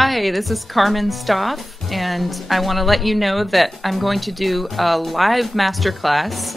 Hi, this is Carmen Staaf, and I want to let you know that I'm going to do a live masterclass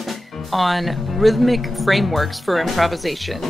on rhythmic frameworks for improvisation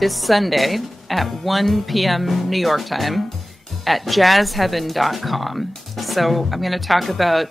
this Sunday at 1 p.m. New York time at jazzheaven.com. So I'm going to talk about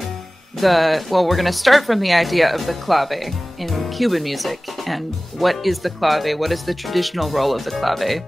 the, well, we're going to start from the idea of the clave in Cuban music and what is the clave, what is the traditional role of the clave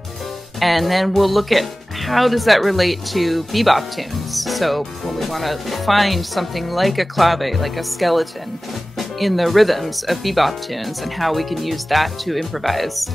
and then we'll look at how does that relate to bebop tunes. So when we want to find something like a clave, like a skeleton, in the rhythms of bebop tunes, and how we can use that to improvise.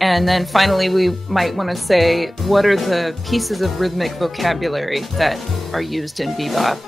And then finally, we might want to say what are the pieces of rhythmic vocabulary that are used in bebop,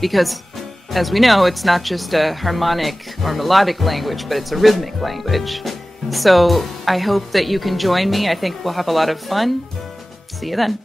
because as we know, it's not just a harmonic or melodic language, but it's a rhythmic language. So I hope that you can join me. I think we'll have a lot of fun. See you then.